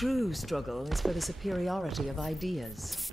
true struggle is for the superiority of ideas.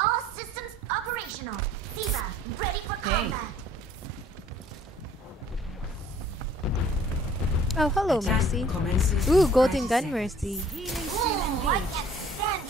All systems operational. D.Va, ready for combat. Oh, hello, Attack Mercy. Ooh, golden gun. Mercy. Ooh, I can't stand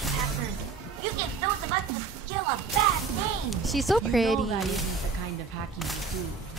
you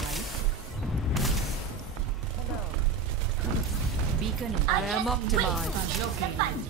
Beacon I I am can't up to wait my to finish the joking.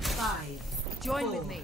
Five, Join four, with me.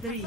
three,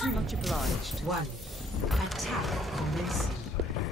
Too much obliged. one. Attack commencing.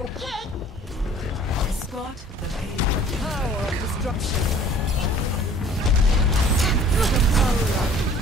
Okay. Escort the payload. Power of destruction. I'm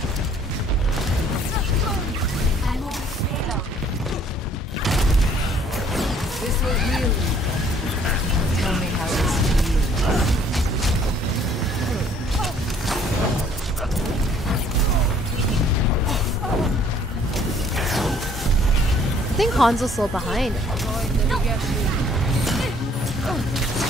Heroes never behind?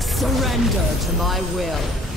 Surrender to my will.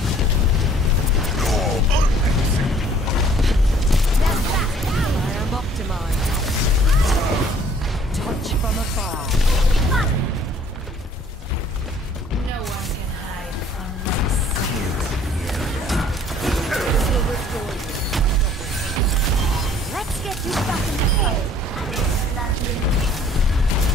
Get you back in the fight.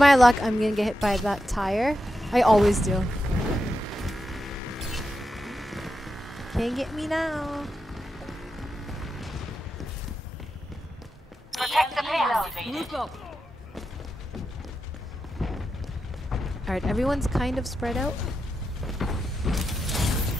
My luck, I'm gonna get hit by that tire. I always do. Can't get me now. Protect the payload. Group up. Alright, everyone's kind of spread out.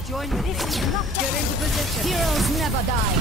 Join with me. Get into position. Heroes never die.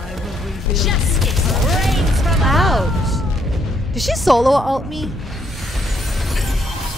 I will rebuild. Justice reigns from Ouch! Did she solo alt me?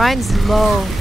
Rein's low.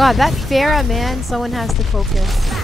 God, that Pharah man, someone has to focus.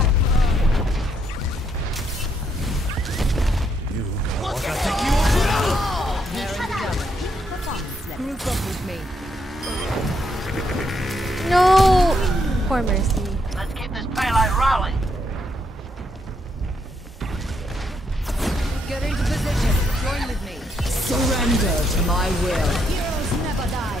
Surrender to my will. Heroes never die.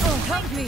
Oh, help me.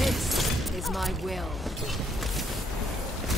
This is my will.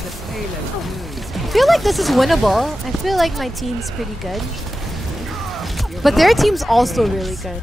The payload moves. I feel like this is winnable. I feel like my team's pretty good. But their team's also really good.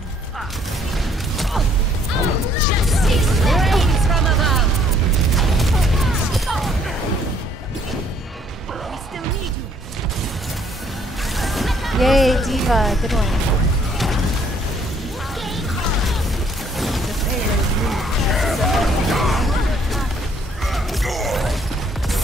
Yay, D.Va. Good one.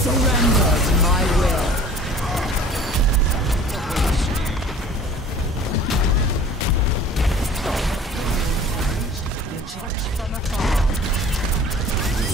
Surrender to my will.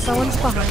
Someone's behind.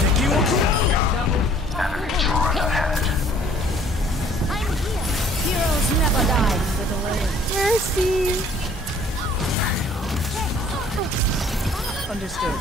Heroes never die, little. Mercy. Understood.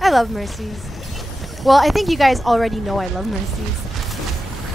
I love Mercies. Well, I think you guys already know I love Mercies.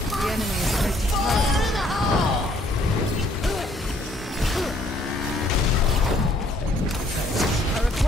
The enemy is.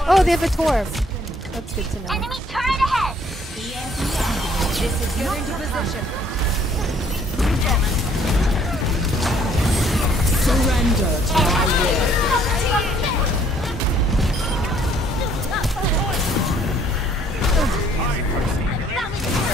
Oh, they have a Torb. That's good to know. Enemy turret ahead. This is get into position. Surrender to my will.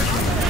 Just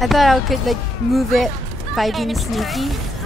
I thought I could like move it by being sneaky. destroyed.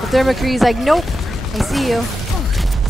But the McCree's like, nope. I see you.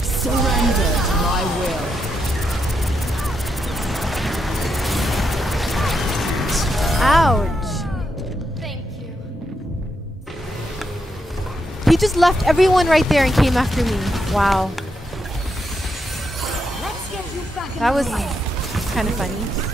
Surrender to my will. Ouch. Thank you. He just left everyone right there and came after me. Wow. Let's get you back That was kind of funny.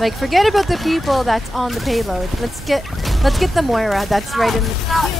Like, forget about the people that's on the payload. Let's get let's get the Moira that's right in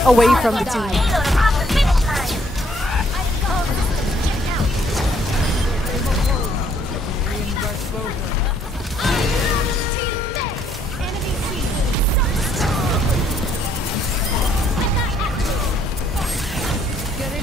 away from the team.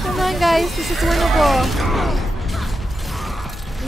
Come on, guys, this is winnable.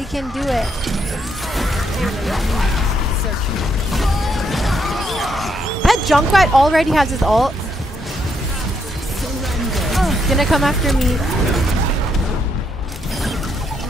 Can do it. That Junkrat already has his ult. Oh, gonna come after me.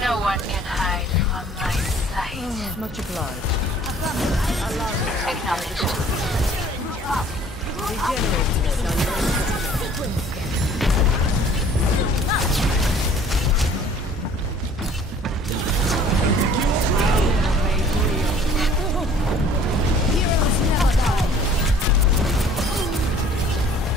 No one can hide from my sight. Oh, much obliged. Acknowledged. Regenerating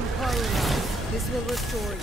Become. This will restore you.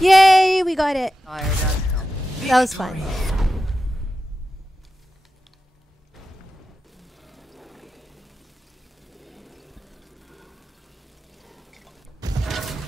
Yay, we got it. That was fun.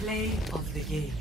Play of the game.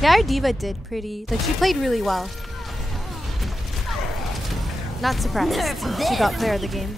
Yeah, our D.Va did pretty. Like she played really well. Not surprised. She got player of the game.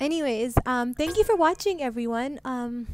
Anyways, um, thank you for watching, everyone. Um,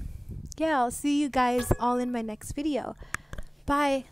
yeah, I'll see you guys all in my next video. Bye.